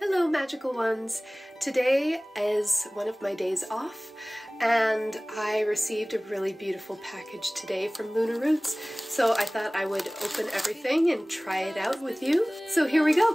Hello magical ones! Today is one of my days off and I received a really beautiful package today from Luna Roots so I thought I would open everything and try it out with you. So here we go!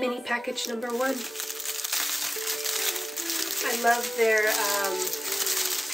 Mini package number one. I love their um,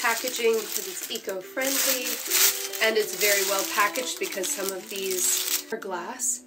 packaging because it's eco-friendly and it's very well packaged because some of these are glass.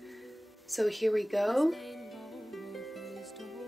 So here we go.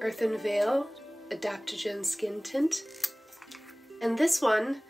Earthen Veil Adaptogen Skin Tint. And this one,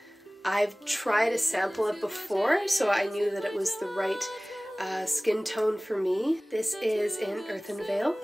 I've tried a sample of before, so I knew that it was the right uh, skin tone for me. This is in Earthen Veil.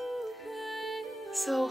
So,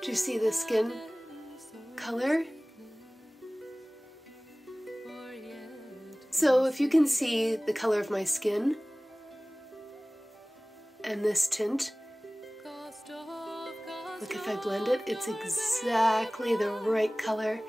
do you see the skin color? So if you can see the color of my skin, and this tint. Look, if I blend it, it's exactly the right color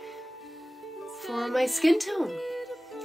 for my skin tone.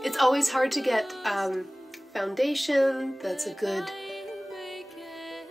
It's always hard to get um, foundation that's a good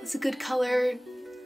it's a good color.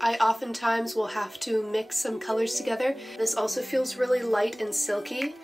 I oftentimes will have to mix some colors together. This also feels really light and silky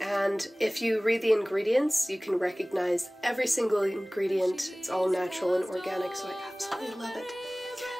and if you read the ingredients, you can recognize every single ingredient. It's all natural and organic, so I absolutely love it.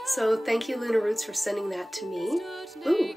So thank you, Luna Roots, for sending that to me. Ooh,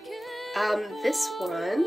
um, this one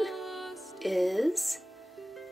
is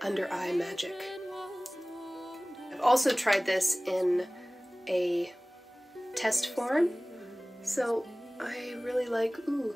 Under Eye Magic. I've also tried this in a test form, so I really like, ooh,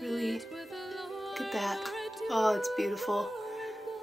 really, look at that. Oh, it's beautiful.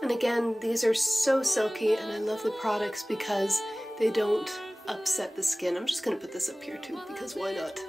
And again, these are so silky and I love the products because they don't upset the skin. I'm just going to put this up here too because why not?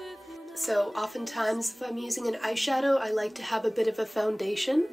So oftentimes if I'm using an eyeshadow, I like to have a bit of a foundation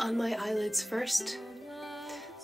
on my eyelids first.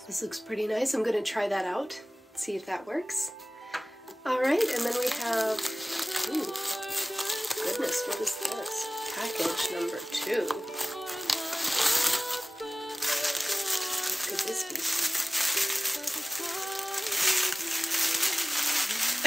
This looks pretty nice. I'm going to try that out, see if that works. Alright, and then we have, ooh, goodness, what is this? Package number two. What could this be?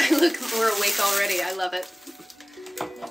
I look more awake already. I love it.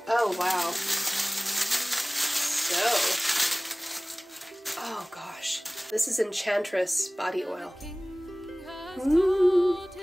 Oh, wow. So, oh gosh. This is Enchantress body oil.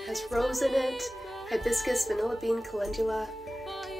Has rose in it, hibiscus, vanilla bean, calendula.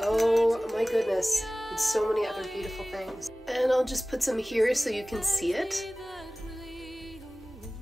Oh my goodness and so many other beautiful things. And I'll just put some here so you can see it.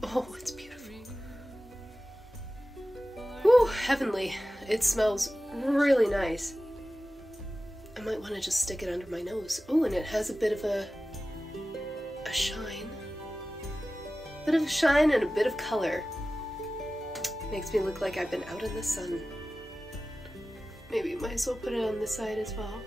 Oh, it's beautiful. Ooh, heavenly. It smells really nice. I might want to just stick it under my nose. Oh, and it has a bit of a, a shine. A bit of a shine and a bit of color. Makes me look like I've been out in the sun. Maybe might as well put it on this side as well.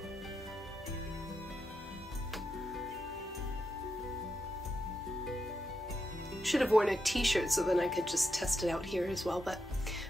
Should have worn a t-shirt so then I could just test it out here as well, but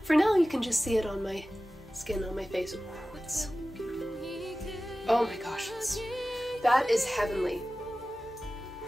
for now you can just see it on my skin, on my face. Oh, it's so. Oh my gosh, that is heavenly.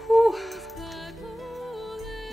Whew.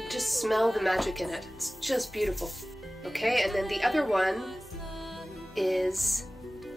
Just smell the magic in it. It's just beautiful. Okay, and then the other one is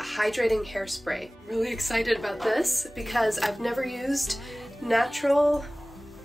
a hydrating hairspray. Really excited about this because I've never used natural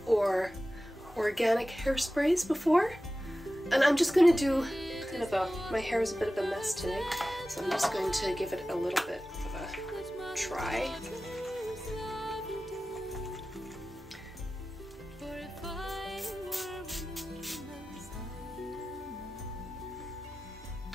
or organic hairsprays before. And I'm just going to do kind of a, my hair is a bit of a mess today, so I'm just going to give it a little bit of a try.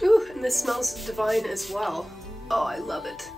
Ooh, and this smells divine as well. Oh, I love it.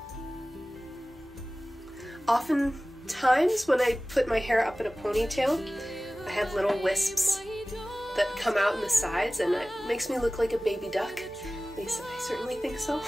Oftentimes when I put my hair up in a ponytail, have little wisps that come out in the sides and it makes me look like a baby duck. At least I certainly think so.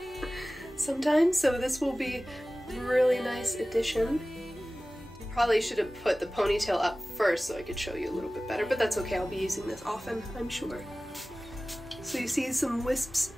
Sometimes, so this will be really nice addition. Probably should have put the ponytail up first so I could show you a little bit better, but that's okay, I'll be using this often, I'm sure. So you see some wisps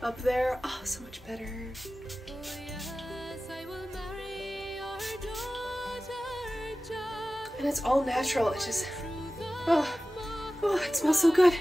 up there? Oh, so much better. And it's all natural. It just, oh, oh, it smells so good.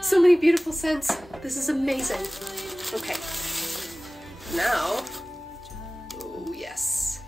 So many beautiful scents. This is amazing. Okay. Now, oh yes.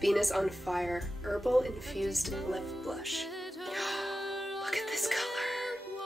Venus on Fire Herbal Infused Lip Blush. Look at this color.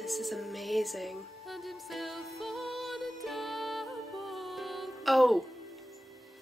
This is amazing.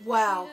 Wow.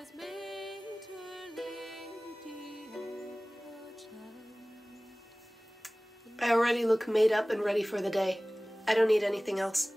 I already look made up and ready for the day. I don't need anything else.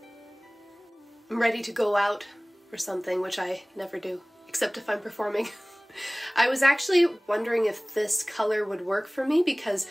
I'm ready to go out or something, which I never do, except if I'm performing. I was actually wondering if this color would work for me because,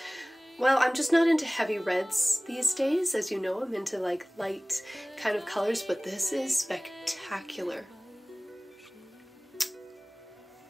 well, I'm just not into heavy reds these days. As you know, I'm into like light kind of colors, but this is spectacular.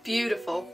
Beautiful.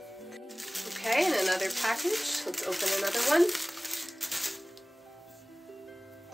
Okay, and another package. Let's open another one.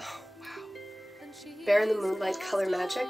Oh, wow. Bare in the Moonlight Color Magic.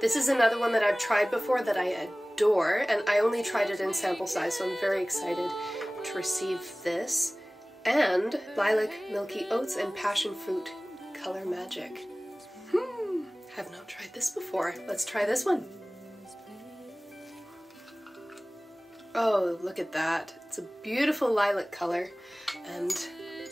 This is another one that I've tried before that I adore, and I only tried it in sample size, so I'm very excited to receive this. And Lilac, Milky Oats, and Passion Fruit Color Magic. Hmm, have not tried this before. Let's try this one. Oh, look at that. It's a beautiful lilac color, and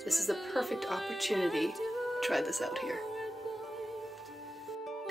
this is the perfect opportunity to try this out here.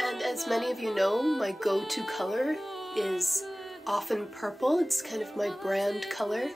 And as many of you know, my go-to color is often purple. It's kind of my brand color.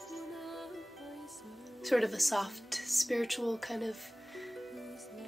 Sort of a soft, spiritual kind of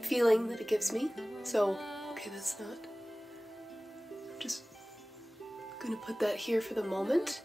feeling that it gives me. So, okay, that's not... Just gonna put that here for the moment.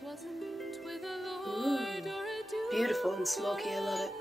Beautiful and smoky, I love it.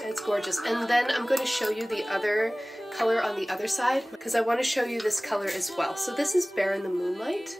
It's gorgeous. And then I'm going to show you the other color on the other side because I want to show you this color as well. So this is Bare in the Moonlight.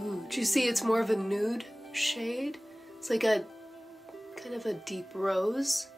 Ooh, do you see it's more of a nude shade? It's like a kind of a deep rose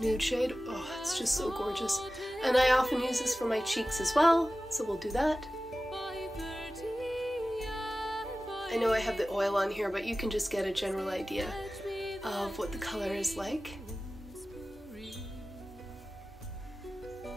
nude shade. Oh, it's just so gorgeous. And I often use this for my cheeks as well, so we'll do that. I know I have the oil on here, but you can just get a general idea of what the color is like.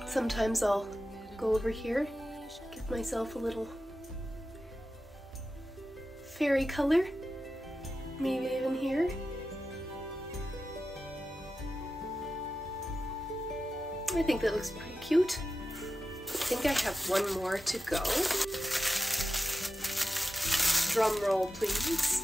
Sometimes I'll go over here, give myself a little fairy color, maybe even here. I think that looks pretty cute. I think I have one more to go. Drum roll, please.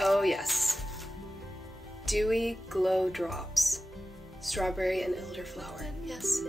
Oh yes. Dewy Glow Drops. Strawberry and elderflower. Yes.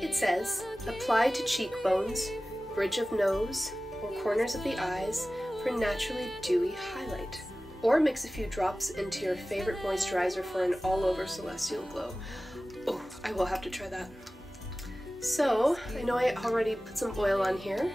It says, apply to cheekbones, bridge of nose, or corners of the eyes for naturally dewy highlight. Or mix a few drops into your favorite moisturizer for an all-over celestial glow. Oh, I will have to try that. So, I know I already put some oil on here.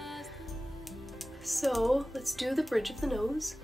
So, let's do the bridge of the nose.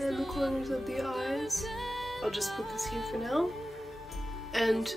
And the corners of the eyes. I'll just put this here for now. And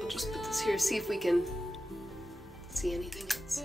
I'll just put this here, see if we can see anything else.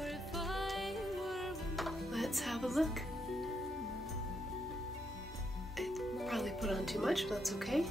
Let's have a look. I probably put on too much, but that's okay.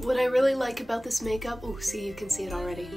What I really like about this makeup, oh see you can see it already.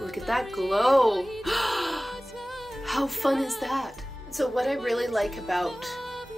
Look at that glow! How fun is that? So what I really like about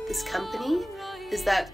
this company is that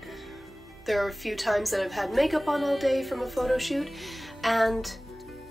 there are a few times that I've had makeup on all day from a photo shoot and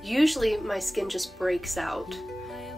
usually my skin just breaks out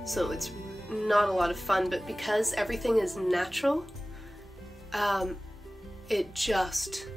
so it's not a lot of fun but because everything is natural um, it just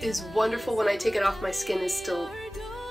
is wonderful when I take it off. My skin is still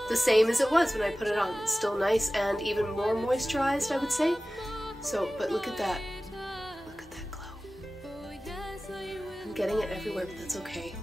the same as it was when I put it on. It's still nice and even more moisturized, I would say. So, but look at that. Look at that glow. I'm getting it everywhere, but that's okay.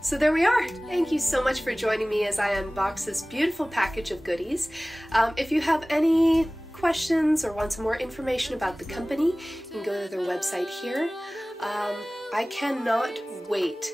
So there we are. Thank you so much for joining me as I unbox this beautiful package of goodies. Um, if you have any questions or want some more information about the company, you can go to their website here. Um, I cannot wait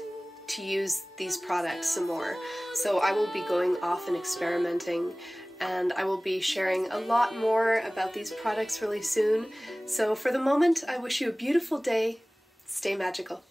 to use these products some more. So I will be going off and experimenting and I will be sharing a lot more about these products really soon. So for the moment, I wish you a beautiful day. Stay magical.